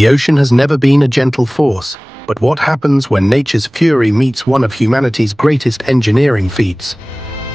The ocean has never been a gentle force, but what happens when nature's fury meets one of humanity's greatest engineering feats?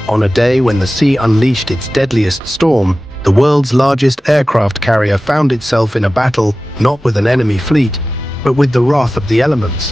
On a day when the sea unleashed its deadliest storm, the world's largest aircraft carrier found itself in a battle not with an enemy fleet, but with the wrath of the elements.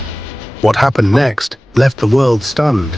What happened next left the world stunned.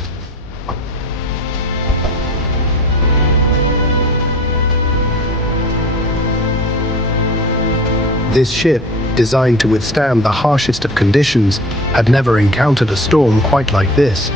This ship, designed to withstand the harshest of conditions, had never encountered a storm quite like this.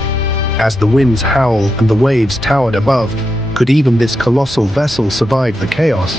As the winds howled and the waves towered above, could even this colossal vessel survive the chaos?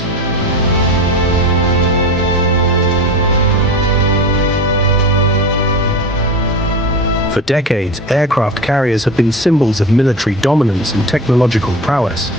For decades, aircraft carriers have been symbols of military dominance and technological prowess.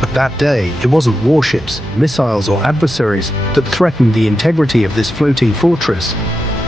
But that day, it wasn't warships, missiles or adversaries that threatened the integrity of this floating fortress.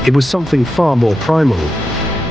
It was something far more primal.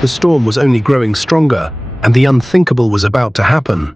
The storm was only growing stronger, and the unthinkable was about to happen.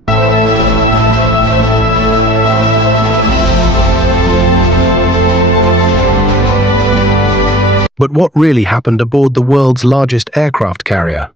But what really happened aboard the world's largest aircraft carrier?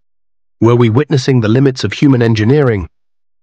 Were we witnessing the limits of human engineering,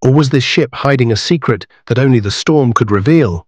or was this ship hiding a secret that only the storm could reveal?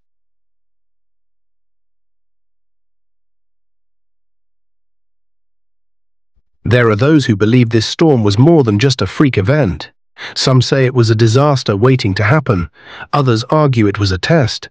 There are those who believe this storm was more than just a freak event. Some say it was a disaster waiting to happen. Others argue it was a test.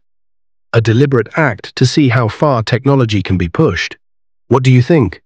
A deliberate act to see how far technology can be pushed. What do you think?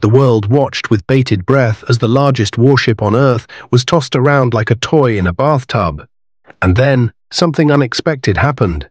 The world watched with bated breath as the largest warship on Earth was tossed around like a toy in a bathtub. And then, something unexpected happened.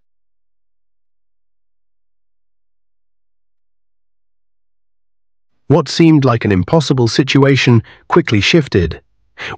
What seemed like an impossible situation quickly shifted.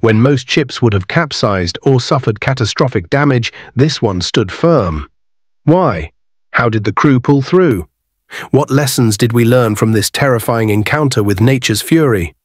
When most ships would have capsized or suffered catastrophic damage, this one stood firm. Why? How did the crew pull through? What lessons did we learn from this terrifying encounter with nature's fury?